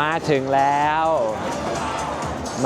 มาถึงแล้ว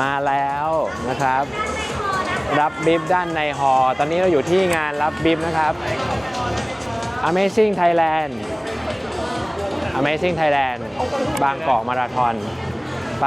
มาแล้วนะครับ รับบิฟด้านในฮอตอนนี้เราอยู่ที่งานรับบิฟนะครับ Amazing Thailand Amazing Thailand บางกอกมาราธอนไป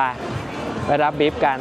ไปรับบิฟกัน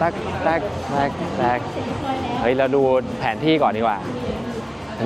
ตักตักตักตักเฮ้ย เราดูแผนที่ก่อนดีกว่า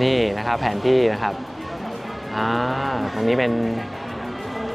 นี่นะครับแผนที่นะครับ อ่า ตรงนี้เป็น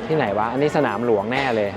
ที่ไหนวะ อันนี้สนามหลวงแน่เลย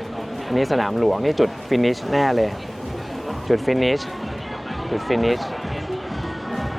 อันนี้สนามหลวงนี่จุดฟินิชแน่เลย จุดฟินิช จุดฟินิช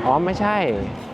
อ๋อไม่ใช่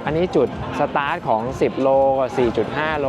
อันนี้จุดสตาร์ทของ 10 โลกับ4.5 โล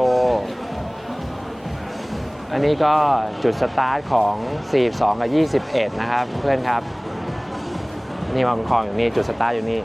อันนี้ก็จุดสตาร์ทของ 42 กับ 21 นะครับ เพื่อนครับ นี่มาเป็นคลองอยู่นี่ จุดสตาร์ทอยู่นี่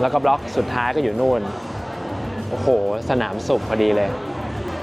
แล้วก็บล็อกสุดท้ายก็อยู่นู่น โอ้โห สนามสุขพอดีเลย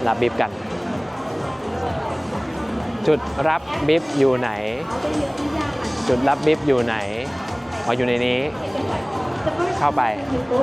รับบิฟกัน จุดรับบิฟอยู่ไหน จุดรับบิฟอยู่ไหนอ๋ออยู่ในนี้ เข้าไป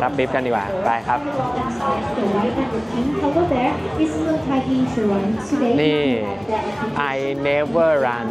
รับบิฟกันดีกว่า ไปครับ นี่ I never run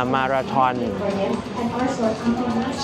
a marathon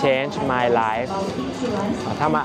change my life ถ้ามา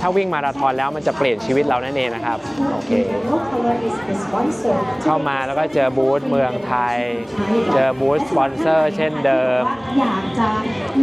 ถ้าวิ่งมาราธอนแล้วมันจะเปลี่ยนชีวิตเรานั่นเองนะครับ โอเค เข้ามาแล้วก็เจอบูธเมืองไทย เจอบูธสปอนเซอร์เช่นเดิมอยากจะ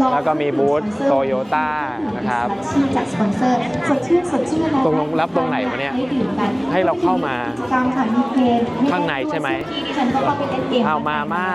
ลองแล้วก็มีบูธโตโยต้านะครับชื่อจากสปอนเซอร์สดชื่นสดชื่นนะตรงรับตรงไหนวะเนี่ย ให้ดื่มกันให้เราเข้ามากิจกรรมค่ะมีเกมข้างในใช่ไหมที่ดิฉันก็เข้าไปเล่นเกมเอามาม่า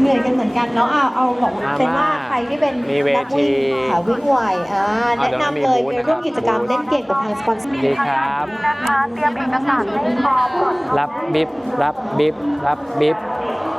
เหนื่อยกันเหมือนกันเนาะเอาเอาบอกมาเป็นว่าม่าใครที่เป็นมีเวทีนักวิ่งค่ะวิ่งไวอ่าเอาแนะเดี๋ยวมีนำเลยบูธไปนะครับร่วมกิจกรรมเล่นเกมกับทางสปอนเซอร์ดีครับ นะคะเตรียมเอกสารให้พร้อมก่อนรับบิฟรับบิฟรับบิฟ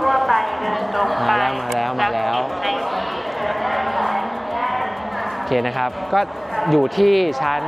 ทั่วไปเดินตรงไปมาแล้วมาแล้วมาแล้วในโอเคนะครับ ก็อยู่ที่ชั้น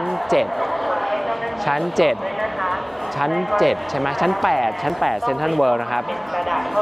7 ชั้น 7 ชั้น 7 ใช่ไหมชั้น 8 ชั้น 8 เซนทรัลเวิลด์นะครับ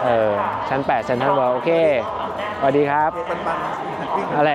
เออ ชั้น 8 เซนทรัลเวิลด์โอเค สวัสดีครับปันปัน วิ่ง อะไร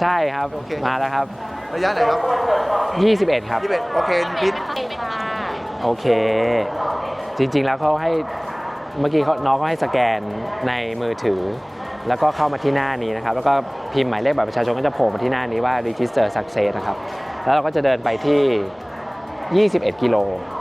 ใช่ครับ โอเค มาแล้วครับระยะไหนครับ21 ครับยี่สิบเอ็ดโอเคพิษโอเค จริงๆแล้วเขาให้เมื่อกี้เขาน้องเขาให้สแกนในมือถือ แล้วก็เข้ามาที่หน้านี้นะครับ แล้วก็พิมพ์หมายเลขบัตรประชาชนก็จะโผล่มาที่หน้านี้ว่า register success นะครับ แล้วเราก็จะเดินไปที่ 21 กิโล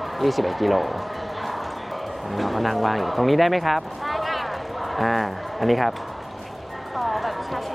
21 กิโลเราก็นั่งว่างอยู่ตรงนี้ได้ไหมครับ ได้ค่ะอ่าอันนี้ครับขอแบบประชาชนด้วยนะคะ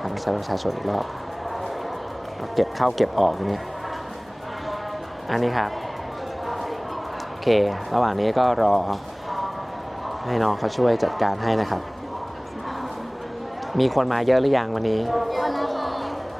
ทำใช้ประชาชนอีกรอบเอาเก็บเข้าเก็บออกอย่างนี้อันนี้ครับ โอเค ระหว่างนี้ก็รอให้น้องเขาช่วยจัดการให้นะครับ มีคนมาเยอะหรือยังวันนี้ วันนี้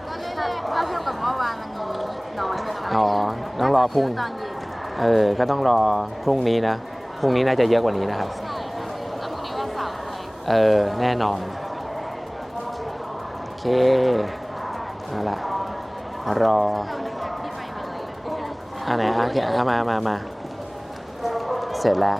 ก็เรื่อยๆถ้าเทียบกับเมื่อวานวันนี้น้อยเลยค่ะอ๋อ ต้องรอพรุ่ง ตอนเย็นเออ ก็ต้องรอพรุ่งนี้นะ พรุ่งนี้น่าจะเยอะกว่านี้นะครับแล้วพรุ่งนี้วันเสาร์เลยเออ แน่นอนโอ เคเอาละรออันไหนอะเอามามามาเสร็จแล้ว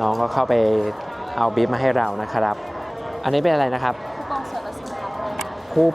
น้องก็เข้าไปเอาบีบมาให้เรานะครับ อันนี้เป็นอะไรนะครับ คูปองส่วนลดสิน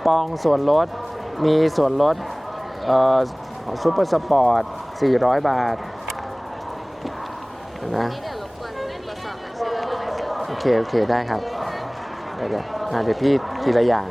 ค้องส่วนลดมีส่วนลดเอ่อซูเปอร์สปอร์ต 400 บาทนะโอเค โอเค ได้ครับเดี๋ยวเดี๋ยวอะเดี๋ยวพี่ทีละอย่าง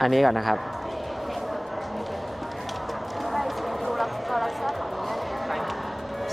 อันนี้ก่อนนะครับ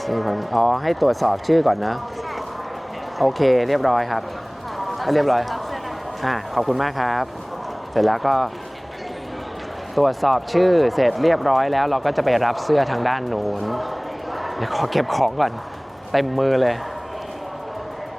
นี่ผมอ๋อ ให้ตรวจสอบชื่อก่อนนะ โอเค เรียบร้อยครับ เรียบร้อย อ่า ขอบคุณมากครับ เสร็จแล้วก็ตรวจสอบชื่อเสร็จเรียบร้อยแล้วเราก็จะไปรับเสื้อทางด้านนู้นเดี๋ยวขอเก็บของก่อน เต็มมือเลย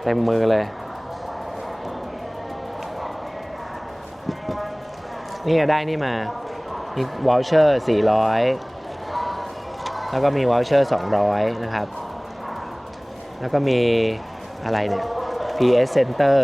เต็มมือเลย นี่ได้นี่มา มีวอลเชอร์400 แล้วก็มีวอลเชอร์200 นะครับ แล้วก็มีอะไรเนี่ย PS Center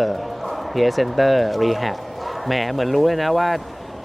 PS Center Rehab แหมเหมือนรู้เลยนะว่า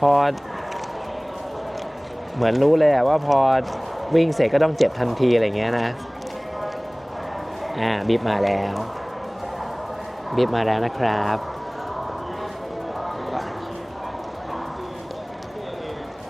พอ เหมือนรู้เลยอะว่าพอวิ่งเสร็จก็ต้องเจ็บทันทีอะไรเงี้ยนะ อ่า บีบมาแล้ว บีบมาแล้วนะครับ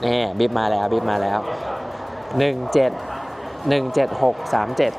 นี่บีบมาแล้วบีบมาแล้วหนึ่งเจ็ดหนึ่งเจ็ดหกสามเจ็ด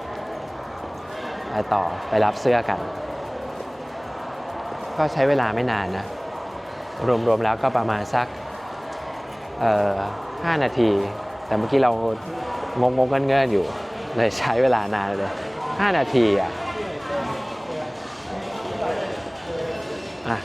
ไปต่อไปรับเสื้อกัน ก็ใช้เวลาไม่นานนะ รวมๆแล้วก็ประมาณสักเอ่อห้านาที แต่เมื่อกี้เรางงๆเงินๆอยู่ เลยใช้เวลานานเลยห้านาทีอะอะ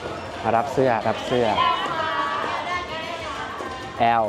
มารับเสื้อรับเสื้อ L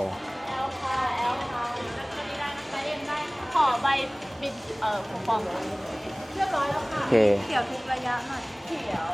ขอใบบินเอ่อคูปองเรียบร้อยแล้วค่ะโอเค เขียวทุกระยะหน่อยเขียว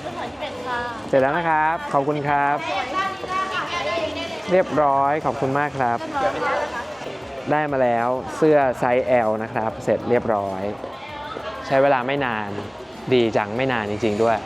เรื่องหน่อยที่เป็นค่ะเสร็จแล้วนะครับ ขอบคุณครับเรียบร้อย ขอบคุณมากครับ ได้มาแล้วเสื้อไซส์ L นะครับ เสร็จเรียบร้อย ใช้เวลาไม่นาน ดีจังไม่นานจริง ๆ ด้วย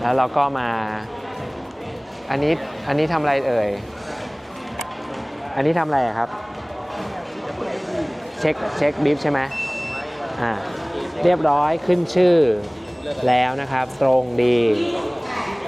แล้วเราก็มา อันนี้ อันนี้ทำอะไรเอ่ย อันนี้ทำอะไรครับ เช็ค เช็คบิฟใช่ไหมอ่า เรียบร้อยขึ้นชื่อแล้วนะครับ ตรงดี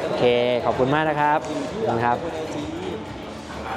โอเค ขอบคุณมากนะครับนะครับ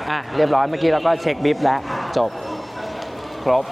อะ เรียบร้อยเมื่อกี้เราก็เช็คบิฟแล้ว จบ ครบ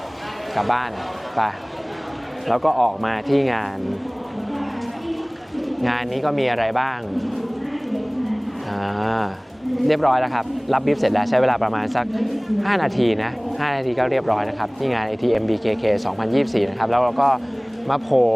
กลับบ้าน ไป แล้วก็ออกมาที่งาน งานนี้ก็มีอะไรบ้างเรียบร้อยแล้วครับ รับบิฟเสร็จแล้วใช้เวลาประมาณสัก 5 นาทีนะ5นาทีก็เรียบร้อยนะครับ ที่งาน ATM BKK 2024 นะครับ แล้วเราก็มาโผล่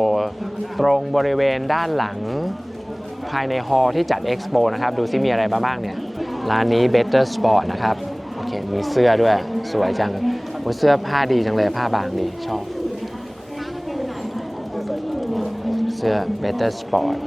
ตรงบริเวณด้านหลังภายในฮอลล์ที่จัด Expo นะครับ ดูซิมีอะไรบ้างเนี่ย ร้านนี้ Better Sport นะครับ โอเค มีเสื้อด้วยสวยจังเสื้อผ้าดีจังเลยผ้าบางดีชอบ เสื้อ Better Sport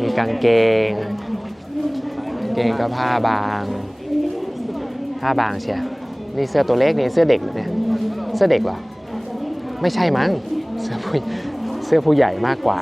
มีกางเกง เกงก็ผ้าบาง ผ้าบางเชียนี่เสื้อตัวเล็กนี่เสื้อเด็กเหรอเนี่ย เสื้อเด็กเหรอ ไม่ใช่มั้ง เสื้อผู้เสื้อผู้ใหญ่มากกว่า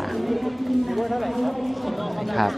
ครับ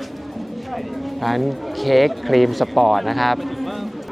ร้านเค้กครีมสปอร์ตนะครับ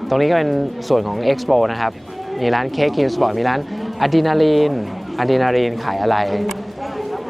ตรงนี้ก็เป็นส่วนของ Expo นะครับ มีร้านเค้กครีมสปอร์ต มีร้านอะดรีนาลีน อะดรีนาลีนขายอะไร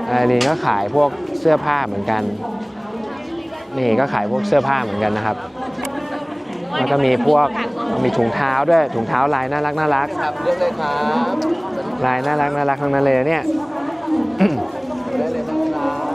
อะดรีนาลีนก็ขายพวกเสื้อผ้าเหมือนกัน นี่ก็ขายพวกเสื้อผ้าเหมือนกันนะครับแล้วก็มีพวกมีถุงเท้าด้วยถุงเท้าลายน่ารักน่ารักครับเลือกเลยครับลายน่ารักน่ารักทั้งนั้นเลยเนี่ย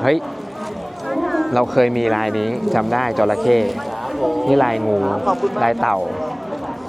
เฮ้ยเราเคยมีลายนี้จำได้จระเข้คนี่ลายงูลายเต่า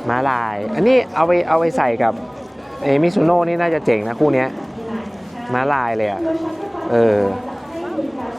ม้าลาย อันนี้เอาไปเอาไปใส่กับเอมิซุโน่นี่น่าจะเจ๋งนะคู่นี้ ม้าลายเลยอะ เออ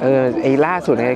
เออไอ้ล่าสุดใน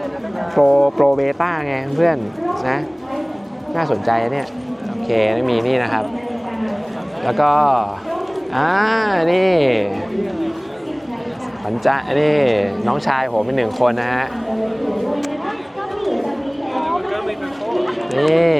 โปรโปรเบต้าไงเพื่อนนะ น่าสนใจนะเนี่ย โอเคมีนี่นะครับ แล้วก็ อ่า นี่ขวัญใจนี่น้องชายผมเป็นหนึ่งคนนะฮะ นี่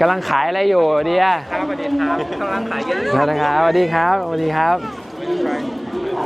กำลังขายอะไรอยู่เดียครับสวัสดีครับกำลังขายเยอะนะครับสวัสดีครับสวัสดีครับ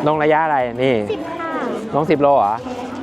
ลงระยะอะไรนี่สิบค่ะลงสิบโลเหรอ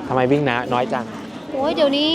ทำไมวิ่งนะน้อยจัง โอ้ยเดี๋ยวนี้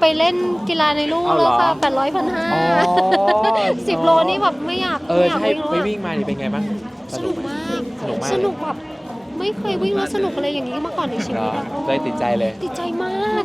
ไปเล่นกีฬาในลูกเอาเหรอแล้วค่ะแปดร้อยพันห้าอ๋อ สิบโลนี่แบบไม่อยากเออไม่อยากใช่วิ่งแล้วไปอะวิ่งมานี่เป็นไงบ้างสนุกไหมาก สนุกมากสนุกแบบไม่เคยวิ่งแล้วสนุกอะไรอย่างนี้มาก่อนในชีเหรวิอตอะเลยติดใจเลย ติดใจมาก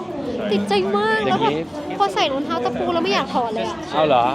ติดใจมากอแล้วย่างแบบนี้ พอใส่รองเท้าตะปูแล้วไม่อยากถอดเลยอะเอาเหรอ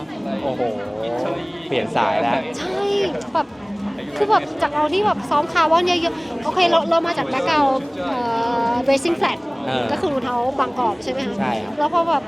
โอ้โห เปลี่ยนสายแล้ว ใช่แบบ คือแบบจากเราที่แบบซ้อมคาร์บอนเยอะๆโอเคเราเรามาจากแบ็คกราวด์เรซิ่งแฟลตเออก็คือรองเท้าบางกรอบใช่ไหมคะใช่ครับ แล้วพอแบบ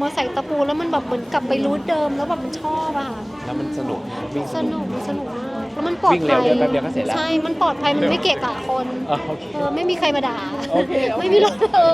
มาใส่ตะปูแล้วมันแบบเหมือนกลับไปรูทเดิมแล้วแบบมันชอบอะค่ะ แล้วมันสนุกวิ่งสนุกมันสนุกมากแล้วมันปลอดวิ่งเร็ภัวยเดินแป๊บเดียวก็เสร็จแล้ว ใช่ มันปลอดภัยมันไม่เกะกะคนเออโอเค เออไม่มีใครมาด่าโอเคโอเค ไม่มีรถเออ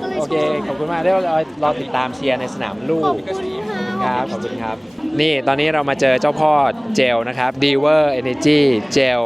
ก็เลยโอชเค อบขอบคุณมากเดี๋ยวเรารอติดตามเชียร์ในสนามลูขอกบคุณ ค่ะครับขอบคุณครับ นี่ตอนนี้เรามาเจอเจ้าพ่อเจลนะครับ d ีเวอร์เอเนจีเจล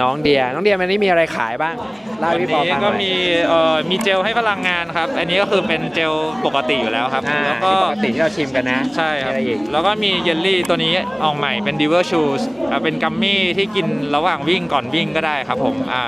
น้องเดีย น้องเดียวันนี้มีอะไรขายบ้างเล่าวัให้นพี่ปอนี้ฟังหก็น่อย มีเอ่อมีเจลให้พลังงานครับ อันนี้ก็คือเป็นเจลปกติอยู่แล้วครับ อ่าแล้วที่ก็ปกติที่เราชิมกันนะใช่ครับ มีอะไรอีกแล้วก็มีเยลลี่ตัวนี้ออกใหม่เป็น d ิเวอร์ชูสเป็นกัมมี่ที่กินระหว่างวิ่งก่อนวิ่งก็ได้ครับผมอ่า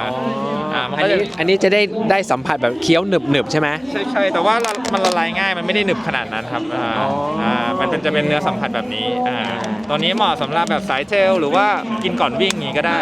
อ่ามันอัก็นจะนี้อันนี้จะได้ได้สัมผัสแบบเคี้ยวหนึบหนึบๆใช่ไหม ใช่ใช่แต่ว่าละมันละลายง่ายมันไม่ได้หนึบขนาดนั้นครับอ่าอ๋ออ่อ่ามันเป็นจะเป็นเนื้อสัมผัสแบบนี้อ่าตัวนี้เหมาะสำหรับแบบสายเทรลหรือว่ากินก่อนวิ่งอย่างนี้ก็ได้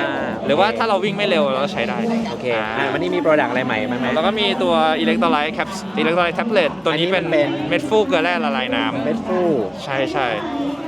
หรือว่าถ้าเราวิ่งไม่เร็วเราก็ใช้ได้โอเคอ่าอะวันนี้มีโปรดักต์อะไรใหม่ไหมไหม แล้วก็มีตัวอิเล็กโทรไลท์แคปอิเล็กโทรไลท์แท็บเล็ตตัวนี้เป็นอันนี้มันเป็น เม็ดฟูเกลือแร่ละลายน้ำ เม็ดฟู ใช่ใช่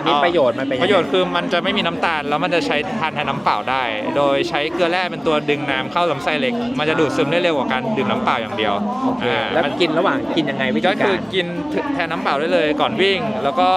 อันนี้ประโยชน์มันเป็นงไงประโยชน์คือมันจะไม่มีน้ำตาล แล้วมันจะใช้ทานแทนน้ำเปล่าได้ โดยใช้เกลือแร่เป็นตัวดึงน้ำเข้าลำไส้เล็ก มันจะดูดซึมได้เร็วกว่าการดื่มน้ำเปล่าอย่างเดียวโอเคอ่าแล้วกินระหว่างกินยังไงวิธีก็กาคือรกินแทนน้ำเปล่าได้เลยก่อนวิ่ง แล้วก็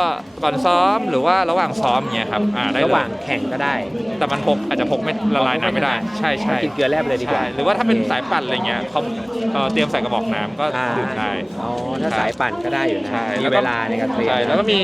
ก่อนซ้อมหรือว่าระหว่างซ้อมอย่างเงี้ยครับอ่าได้เลยระหว่างแข่งก็ได้แต่มันพกอาจจะพกไม่ละลายน้ำไม่ได้ ใช่ใช่กินเกลือแร่ไปเลยดีกว่าใช่หรือว่าถ้าเป็นสายปั่นอะไรเงี้ยเขาเอ่อเตรียมใส่กระบอกน้ำก็อ่าดื่มได้ อ๋อถ้าสายปั่นก็ได้อยู่นะใช่มีแล้วเวก็ลาในการเตรียมใช่แล้วก็มี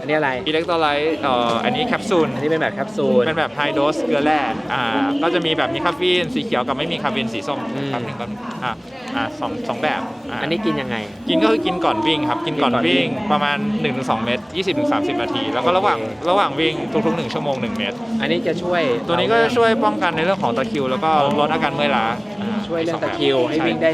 อันนี้อะไรอิเล็กโทรไลต์เอ่ออันนี้แคปซูลอันนี้เป็นแบบแคปซูล เป็นแบบไฮโดสเกลือแร่อ่าก็จะมีแบบมีคาเฟอีนสีเขียวกับไม่มีคาเฟอีนสีส้มอืม ครับหนึ่งก็อ่าอ่าสองสองแบบา อันนี้กินยังไง กินก็คือกินก่อนวิ่งครับ กินก่อนกินก่อนวิ่วิ่งงประมาณ 1-2 เม็ด20-30 นาที แล้วก็ระหว่างโอเคระหว่างวิ่งทุกๆ 1 ชั่วโมง 1 เม็ดอันนี้จะช่วยตัวนี้ก็จะช่วยป้องกันในเรื่องของตะคริว แล้วก็ลดอาการเมื่อยล้าอ่า ช่วยเรื่องสตะคริวให้ใช่วิ่งได้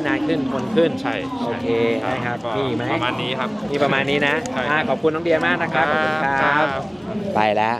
นานขึ้นทนขึ้นใช่ใช่โอเคได้ครับก็มีอีกไหมประมาณนี้ครับมีประมาณนี้นะใช่อ่าขอบคุณน้องเดียมากนะครับขอบคุณคครัรับบไปแล้ว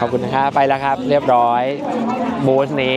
ขอบคุณนะครับไปแล้วครับ เรียบร้อยบูธนี้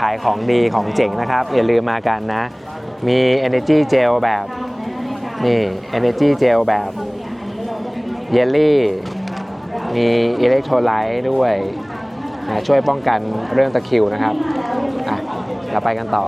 ขายของดีของเจ๋งนะครับ อย่าลืมมากันนะ มี Energy Gel แบบนี่ Energy Gel แบบเยลลี่มีอิเล็กโทรไลต์ด้วยนะช่วยป้องกันเรื่องตะคริวนะครับอะ เราไปกันต่อ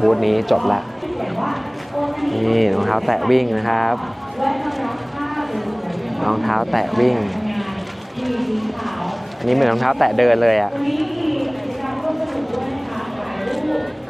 บูธนี้จบละนี่รองเท้าแตะวิ่งนะครับรองเท้าแตะวิ่ง อันนี้เป็นรองเท้าแตะเดินเลยอะ่ะ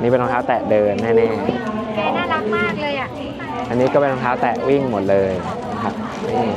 นี่เป็นรองเท้าแตะเดินแน่แกน่ารักมากเลยอะๆอันนี้ก็เป็นรองเท้าแตะวิ่งหมดเลยนะครับนี่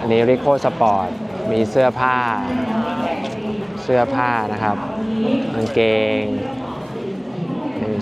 อันนี้ริโคสปอร์ตมีเสื้อผ้า เสื้อผ้านะครับกางเกง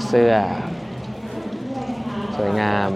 เสื้อ สวยงาม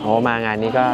โอ้มางานนี้ก็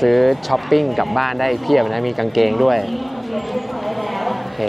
ซื้อช้อปปิ้งกลับบ้านได้เพียบนะ มีกางเกงด้วยโอเค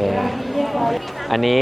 อันนี้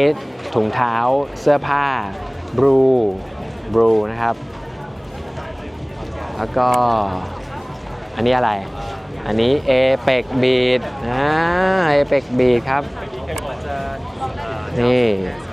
ถุงเท้าเสื้อผ้าบรูบรูนะครับ แล้วก็อันนี้อะไร อันนี้เอเปกบีดอ่าเอเปกบีดครับนี่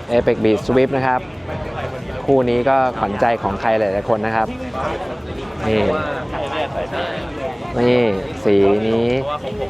เอเปกบีดสวิฟนะครับ คู่นี้ก็ขวัญใจของใครหลายๆคนนะครับ นี่นี่สีนี้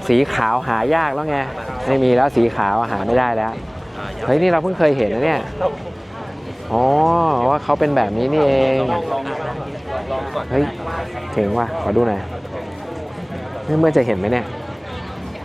สีขาวหายากแล้วไง ไม่มีแล้วสีขาวหาไม่ได้แล้ว เฮ้ย นี่เราเพิ่งเคยเห็นนะเนี่ย อ๋อ ว่าเขาเป็นแบบนี้นี่เอง เฮ้ยเจ๋งว่ะ ขอดูหน่อย เมื่อจะเห็นไหมเนี่ย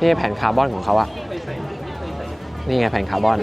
นี่แผ่นคาร์บอนของเขาอะนี่ไงแผ่นคาร์บอน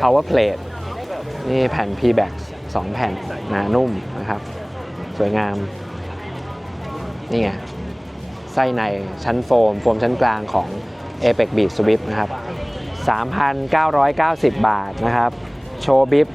power plate นี่แผ่น P-back สองแผ่นหนานุ่มนะครับ สวยงาม นี่ไงไส้ในชั้นโฟม โฟมชั้นกลางของ Apex Beat Swift นะครับ 3,990 บาทนะครับ โชว์บิฟ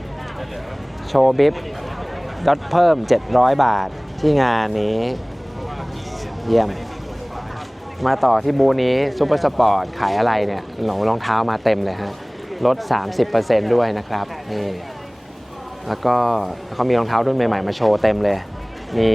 โชว์บิฟลดเพิ่ม 700 บาทที่งานนี้ เยี่ยม มาต่อที่บูนี้ซูเปอร์สปอร์ตขายอะไรเนี่ยหนูรองเท้ามาเต็มเลยฮะลด 30%ด้วยนะครับนี่แล้วก็เขามีรองเท้ารุ่นใหม่ ๆ มาโชว์เต็มเลย มี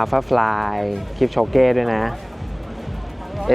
Alpha Fly คลิปโชเก้ด้วยนะ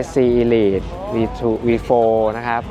SC Elite V2 V4 นะครับ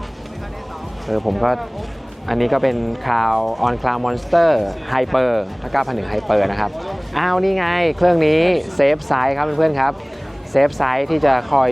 เออผมก็อันนี้ก็เป็นคราว On Cloud Monster Hyper ถ้า9,1 Hyper นะครับ อ้าว นี่ไงเครื่องนี้เซฟไซส์ครับเพื่อนๆครับ เซฟไซส์ที่จะคอย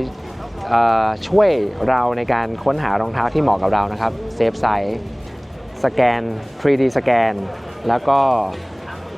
ออช่วยเราในการค้นหารองเท้าที่เหมาะกับเรานะครับเซฟไซส์สแกน 3D สแกน แล้วก็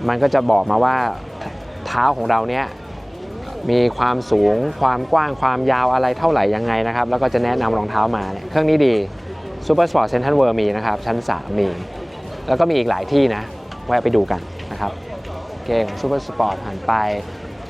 มันก็จะบอกมาว่าเท้าของเราเนี้ยมีความสูง ความกว้าง ความยาวอะไรเท่าไหร่ยังไงนะครับ แล้วก็จะแนะนำรองเท้ามาเนี่ยเครื่องนี้ดี Super Sport Central World มีนะครับ ชั้น 3 มี แล้วก็มีอีกหลายที่นะแวะไปดูกันนะครับ เกมของ Super Sport ผ่านไป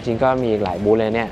จริงก็มีอีกหลายบูธเลยเนี่ย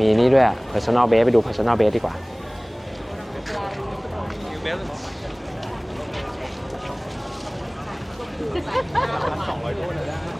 มีนี่ด้วยอะ Personal Base ไปดู Personal Base ดีกว่า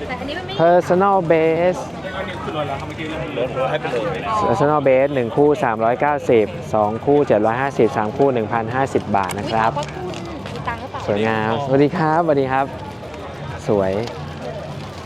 แต่อันนี้มันไม่ Personal Base Personal Base 1 คู่ 390 2 คู่ 750 3 คู่ 1,050 บาทนะครับอุ๊ยเขาก็พูดมีตังค์หรือเปล่าสวยงาม สวัสดีครับ สวัสดีครับ สวย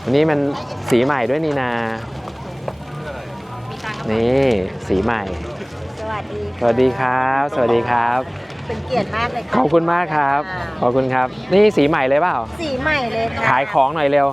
วันนี้มันสีใหม่ด้วยนี่นา นี่สีใหม่ สวัสดีสวัสดีครับ สวัสดีครับ เป็นเกียรติมากเลยขอบคุณมากครับ ขอบคุณครับ นี่สีใหม่เลยเปล่า สีใหม่เลยค่ะขายของหน่อยเร็ว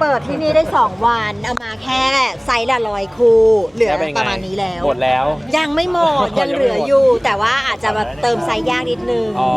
เปิดที่นี่ได้ 2 วัน เอามาแค่ไซส์ละร้อยคู่เหลือแล้วเป็นไง ประมาณนี้แล้ว หมดแล้ว ยังไม่หมด ยัยังงไม่หมดเหลืออยู่ แต่ว่าอาจจะมาเติมไซส์ยากนิดนึง อ๋อ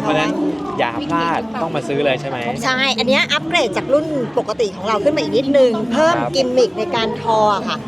เพราะฉะนั้นอย่าพลาดต้องมาซื้อเลยใช่ไหม ใช่ อันเนี้ยอัปเกรดจากรุ่นปกติของเราขึ้นมาอีกนิดนึง เพิ่มครับ กิมมิคในการทอค่ะ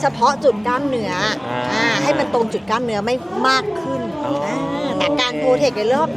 เฉพาะจุดกล้ามเนื้ออาอ่าให้มันตรงจุดกล้ามเนื้อไม่มากขึ้นอ๋ออ่าแต่การโปรเทคในรอบ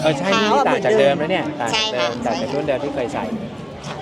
เออใช่นี่ต่างจากเดิมนะเนี่ยต่างใช่จากเดิค่ะมต่างจากรุ่นเดิมที่เคยใส่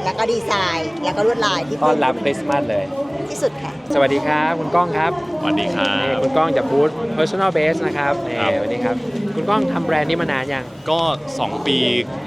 แล้วก็ดีไซน์แล้วก็ลวดลายที่ต้อนรับคริสต์มาสเลย ที่สุดค่ะ สวัสดีครับคุณก้องครับสวัสดีครันี่บ คุณก้องจากบูธ personal base นะครับนี่ครับ สวัสดีครับ คุณก้องทำแบรนด์นี้มานานยังก็ 2 ปี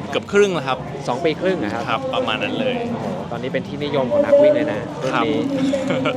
เกือบครึ่งแล้วครับ สองปีครึ่งนะครับ ครับ ประมาณนั้นเลย โอ้โห ตอนนี้เป็นที่นิยมของนักวิ่งเลยนะรุ่นครับ นี้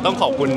ต้องขอบคุณ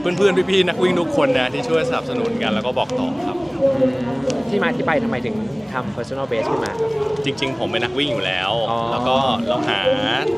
เพื่อนๆพี่ๆนักวิ่งทุกคนนะที่ช่วยสนับสนุนกันแล้วก็บอกต่อครับอืมที่มาที่ไปทำไมถึงทำ personal base ขึ้นมาครับ จริงๆ ผมเป็นนักวิ่งอยู่แล้ว อ๋อ แล้วก็เราหา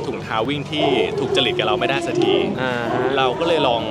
ถุงเท้าวิ่งที่ถูกจริตกับเราไม่ได้สักที อ่าฮะเราก็เลยลอง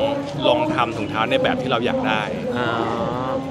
ลองทำถุงเท้าในแบบที่เราอยากได้ อ่า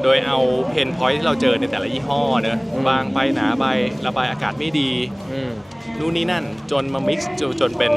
โดยเอาเพนพอยท์ที่เราเจอในแต่ละยี่ห้อเนอะอืม บางไปหนาไประบายอากาศไม่ดี อืม นู่นนี่นั่น จนมา mix จนจนเป็น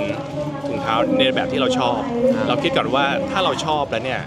ถุงเท้าในแบบที่เราชอบอ่าเราคิดก่อนว่าถ้าเราชอบแล้วเนี่ย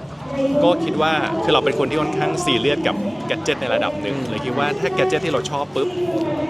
ก็คิดว่าคือเราเป็นคนที่ค่อนข้างซีเรียสกับแกดเจิตในระดับหนึ่งเลยคิดว่าถ้าแกดเจิตที่เราชอบปุ๊บ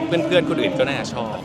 เพื่อนๆคนอื่นก็น่าจะชอบ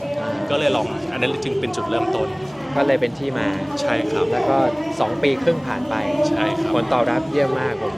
ก็เลยลองอันนั้นจึงเป็นจุดเริ่มต้น ก็เลยเป็นที่มาใช่ครับ แล้วก็ 2 ปีครึ่งผ่านไปใช่ครับผลตอบรับเยี่ยมมากผม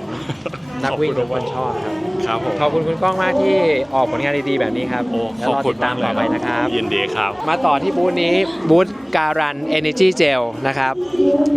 นักวิ่งทุกคนชอบครับ ครับผมขอบคุณคุณก้องมากที่ออกผลงานดีๆแบบนี้ครับโอ้แล้วขอบรอคุติณดตามต่อไปนะครับ ยินดีครับ มาต่อที่บูธนี้บูธการัน Energy Gel นะครับ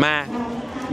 มา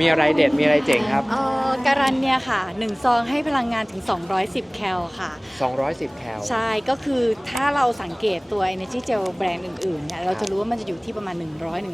มีอะไรเด็ดมีอะไรเจ๋งครับ เอ่อ การันเนี่ยค่ะ 1 ซองให้พลังงานถึง 210 แคลค่ะ 210 แคล ใช่ ก็คือถ้าเราสังเกตตัว Energy Gel แบรนด์อื่นๆเนี่ยเราจะรู้ว่ามันจะอยู่ที่ประมาณ 100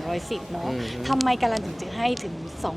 110 เนาะอืมทำไมการันถึงจะให้ถึง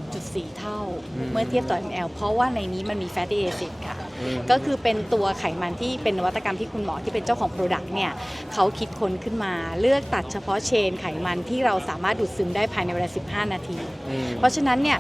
2.4 เท่า อืม เมื่อเทียบต่อ ml เพราะว่าในนี้มันมี fatty acid ค่ะ อืม ก็คือเป็นตัวไขมันที่เป็นนวัตกรรมที่คุณหมอที่เป็นเจ้าของโปรดักต์เนี่ยเขาคิดค้นขึ้นมา เลือกตัดเฉพาะเชนไขมันที่เราสามารถดูดซึมได้ภายในเวลา 15 นาที อืม เพราะฉะนั้นเนี่ย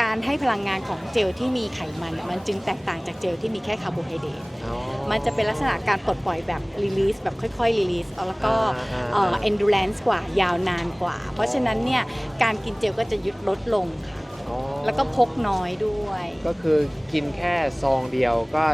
การให้พลังงานของเจลที่มีไขมันเนี่ยมันจึงแตกต่างจากเจลที่มีแค่คาร์โบไฮเดรตอ๋อมันจะเป็นลักษณะการปลดปล่อยแบบรีลีสแบบค่อยๆรีลีสแล้วก็อ่าเอ่ออ่า endurance กว่ายาวนานกว่า เพราะฉะนั้นเนี่ยการกินเจลก็จะยุดลดลงค่ะอ๋อแล้วก็พกน้อยด้วย ก็คือกินแค่ซองเดียวก็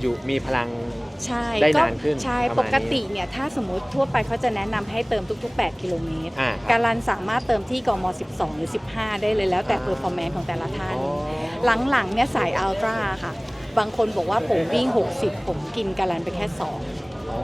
อยู่มีพลัง ใช่ได้ก็นานขึ้นใช่ประมาณนี้ปกติเนี่ยถ้าสมมุติทั่วไปเขาจะแนะนำให้เติมทุก ๆ 8 กิโลเมตร อ่าครับการันสามารถเติมที่กม 12 หรือ 15 ได้เลยแล้วแต่อ่าเ e อร์ฟอร์แมนซ์ของแต่ละท่านอ๋อหลังๆเนี่ยสายอัลตร้าค่ะ บางคนบอกว่าผมวิ่ง 60 ผมกินการันไปแค่2อ๋อ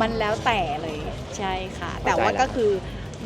มันแล้วแต่เลยใช่ค่ะ เข้าใจแต่ว่าแล้ว ก็คือ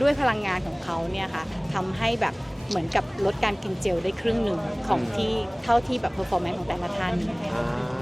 ด้วยพลังงานของเขาเนี่ยค่ะทำให้แบบเหมือนกับลดการกินเจลได้ครึ่งหนึ่งของที่เท่าที่แบบเพอร์ฟอร์แมนซ์ของแต่ละท่าน อ่าโอเค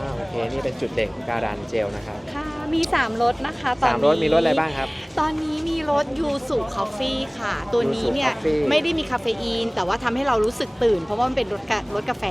นี่เป็นจุดเด่นของการันเจลนะครับ ค่ะ มี 3รสนะคะตอนสามนี้รสมีรสอะไรบ้างครับ ตอนนี้มีรสยูสุคอฟฟี่ค่ะ ตัวนี้เนี่ย Yuzu Coffee ไม่ได้มีคาเฟอีน แต่ว่าทำให้เรารู้สึกตื่น เพราะว่ามันเป็นรสการสกาแฟ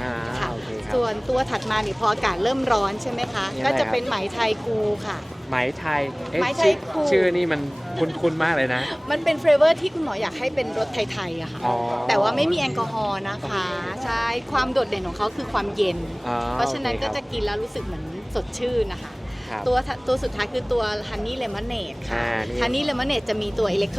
อ่าค่ะ โอเคครับ ส่วนตัวถัดมาเนี่ยพออากาศเริ่มร้อนใช่ไหมคะมีอะไรก็จะครับเป็นไหมไทยคูค่ะ ไหมไทยเอ๊ะไหมไทยชื่อครูชื่อนี่มันคุ้นๆมากเลยนะ มันเป็นเฟรเวอร์ที่คุณหมออยากให้เป็นรสไทยๆอะค่ะ อ๋อแต่ว่าไม่มีแอลกอฮอล์นะคะ ใช่ ความโดดเด่นของเขาคือความเย็น อ๋อเพราะฉะนั้นโอคก็ครับจะกินแล้วรู้สึกเหมือนสดชื่นนะคะ ครับ ตัวถัดตัวสุดท้ายคือตัวฮันนี่เลมอนเนดค่ะอ่านี่ ฮันนี่เลมอนเนดจะมีตัวอิเล็กโท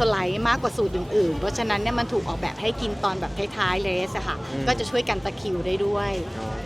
รไลต์มากกว่าสูตรอื่นๆ เพราะฉะนั้นเนี่ยมันถูกออกแบบให้กินตอนแบบท้ายๆเลสอะค่ะก็จะช่วยกันตะคริวได้ด้วย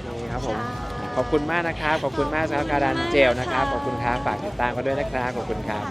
โอเคครับผม ใช่ ขอบคุณมากนะครับ ขอบคุณมากสำหรับการันเจลนะครับ ขอบคุณครับฝากติดตามกันด้วยนะครับ ขอบคุณครับ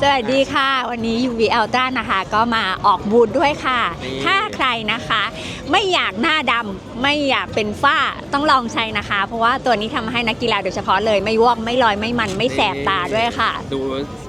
สวัสดีค่ะ วันนี้ UV Ultra นะคะ ก็มาออกบูธด้วยค่ะ นี่ ถ้าใครนะคะ ไม่อยากหน้าดำไม่อยากเป็นฝ้าต้องลองใช้นะคะ เพราะว่าตัวนี้ทำให้นักกีฬาโดยเฉพาะเลยไม่วอกไม่ลอยไม่มันไม่แสบตาด้วยค่ะ ดู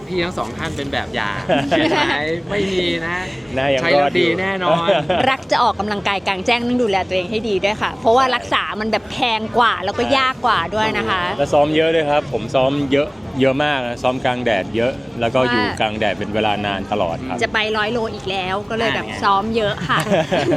พี่ทั้งสองท่านเป็นแบบอย่างใช้ไม่มีนะหน้ายังใช้รแล้อวดดีอยู่แน่นอน รักจะออกกำลังกายกลางแจ้งต้องดูแลตัวเองให้ดีด้วยค่ะ เพราะว่ารักษามันแบบแพงกว่าแล้วก็ยากกว่าด้วยนะคะ แล้วซ้อมเยอะด้วยครับ ผมซ้อมเยอะ เยอะมากนะซ้อมกลางแดดเยอะ แล้วก็อยู่ว่ากลางแดดเป็นเวลานานตลอดครับ จะไปร้อยโลอีกแล้วก็เลยแบบนั่นไงซ้อมเยอะค่ะ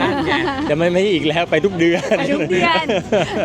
นั่นไงจะไม่ไม่อีกแล้วไปทุกเดือน ไปทุกเดือน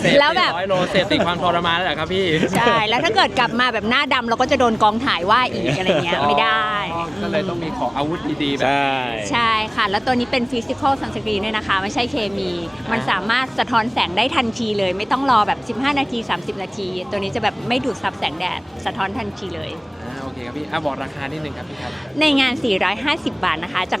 เสพแล้วแบบ ร้อยโลเสพติดความทรมานแล้วเหรอครับพี่ใช่ แล้วถ้าเกิดกลับมาแบบหน้าดำเราก็จะโดนกองถ่ายว่าอีกอะไรเงี้ยไม่ได้ อ๋อก็เลยต้องมีของอาวุธดีๆแบบ ใช่ ใช่ค่ะ แล้วตัวนี้เป็นฟิสิกอลซันสกรีนด้วยนะคะ ไม่ใช่เคมี มันสามารถสะท้อนแสงได้ทันทีเลย ไม่ต้องรอแบบ 15 นาที 30 นาที ตัวนี้จะแบบไม่ดูดซับแสงแดด สะท้อนทันทันทีเลย อ่าโอเคครับพี่อะบอกราคานิดนึงครับพี่ครับ ในงาน 450 บาทนะคะ จาก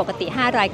ปกติ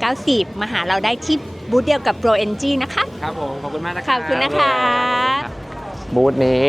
590 มาหาเราได้ที่บูธเดียวกับ Pro NG นะคะ ครับผม ขอบคุณมากนะคขรับอบคุณนะคะ บูธนี้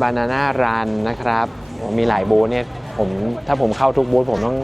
บานาน่ารันนะครับโอ้มีหลายบูธเนี่ยผมถ้าผมเข้าทุกบูธผมต้อง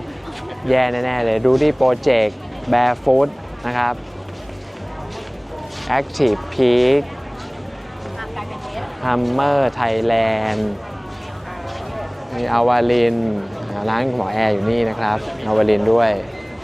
แย่แน่ ๆ เลยดูดีโปรเจกต์ Barefoot นะครับ Active Peak Hummer Thailand มีอาวาลินร้านหมอแอร์อยู่นี่นะครับอาวาลินด้วย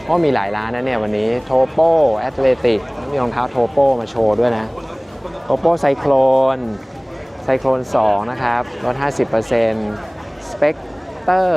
ก็มีหลายร้านนะเนี่ยวันนี้โทโปแอตเลติกมีรองเท้าโทโปมาโชว์ด้วยนะโ o โปไซโคลนไซโคลน2นะครับลด50% Spectre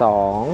2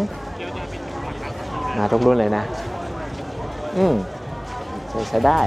มาทุกรุ่นเลยนะ อืมใช้ได้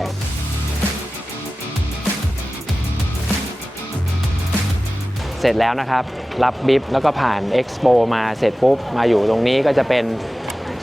เสร็จแล้วนะครับ รับบิฟแล้วก็ผ่าน Expo มาเสร็จปุ๊บ มาอยู่ตรงนี้ก็จะเป็น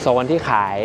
โซนที่ขาย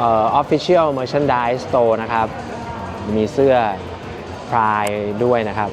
ออ Official Merchandise Store นะครับ มีเสื้อพรายด้วยนะครับ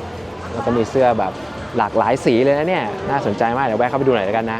แล้วก็มีเสื้อแบบหลากหลายสีเลยนะเนี่ย น่าสนใจมาก เดี๋ยวแวะเข้าไปดูหน่อยแล้วกันนะ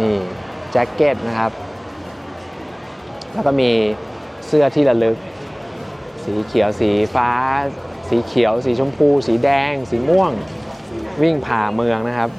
นี่แจ็คเก็ตนะครับ แล้วก็มีเสื้อที่ระลึก สีเขียวสีฟ้า สีเขียว สีชมพู สีแดง สีม่วง วิ่งผ่าเมืองนะครับ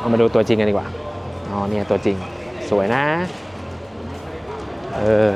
เอามาดูตัวจริงกันดีกว่า อ๋อเนี่ยตัวจริง สวยนะ เออ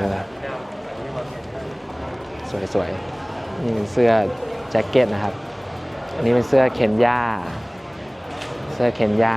สวยสวยๆนี่เป็นเสื้อแจ็คเก็ตนะครับ อันนี้เป็นเสื้อเคนยา เสื้อเคนยา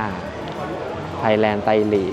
ไทยแลนด์ไตลี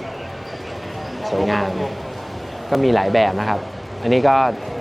สวยงาม ก็มีหลายแบบนะครับ อันนี้ก็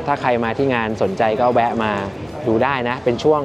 ถ้าใครมาที่งานสนใจก็แวะมาดูได้นะ เป็นช่วง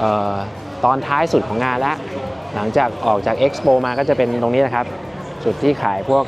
ออตอนท้ายสุดของงานละ หลังจากออกจากเอ็กซ์โปมาก็จะเป็นตรงนี้นะครับ จุดที่ขายพวก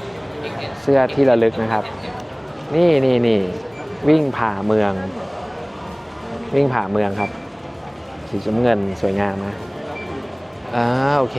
เสื้อที่ระลึกนะครับ นี่นี่นี่วิ่งผ่าเมือง วิ่งผ่าเมืองครับ สีชมเงินสวยงามนะอ่าโอเค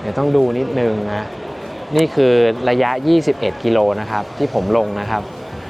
เดี๋ยวต้องดูนิดนึงนะ นี่คือระยะ 21 กิโลนะครับ ที่ผมลงนะครับ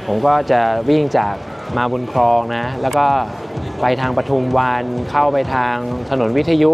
ผมก็จะวิ่งจากมาบุญครองนะ แล้วก็ไปทางปทุมวันเข้าไปทางถนนวิทยุ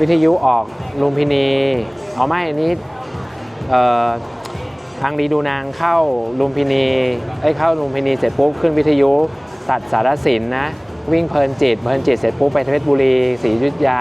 วิทยุออกลุมพินี เอาไม่อันนี้ทางดีดูนางเข้าลุมพินีไอ้เข้าลุมพินีเสร็จปุ๊บขึ้นวิทยุตัดสารสินนะ วิ่งเพลินจิต เพลินจิตเสร็จปุ๊บไปเพชรบุรีศรียุธยา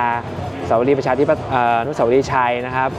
สาวรีประชาธิปไตยนุสาวรีย์ชัยนะครับ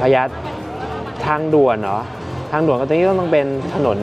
พยัตทางด่วนเหรอทางด่วนก็ตรงนี้ต้องเป็นถนน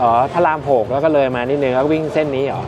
อ๋อพระรามหกแล้วก็เลยมานิดนึงแล้ววิ่งเส้นนี้เหรอ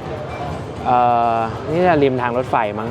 เออนี่จะริมทางรถไฟมั้ง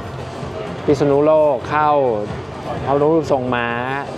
พิษณุโลกเข้าเขารูปทรงม้า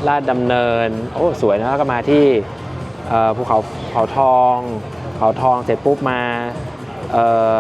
ลาดดำเนิน โอ้สวยนะแล้วก็มาที่ภูเขาเขาทองเขาทองเสร็จปุ๊บมาเอ่อ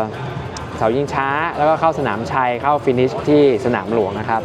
เสายิงช้า แล้วก็เข้าสนามชัยเข้าฟินิชที่สนามหลวงนะครับ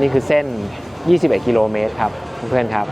นี่คือเส้น 21 กิโลเมตรครับเพื่อนๆครับ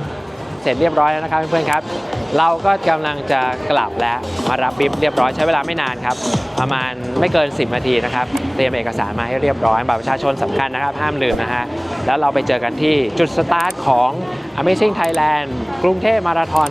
เสร็จเรียบร้อยแล้วนะครับเพื่อนๆครับ เราก็กำลังจะกลับแล้วมารับบิฟเรียบร้อยใช้เวลาไม่นานครับ ประมาณไม่เกิน 10 นาทีนะครับเตรียมเอกสารมาให้เรียบร้อยบัตรประชาชนสำคัญนะครับ ห้ามลืมนะฮะแล้วเราไปเจอกันที่จุดสตาร์ทของ Amazing Thailand กรุงเทพมาราธอน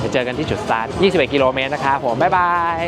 ไปเจอกันที่จุดสตาร์ท 21 กิโลเมตรนะครับผมบ๊ายบาย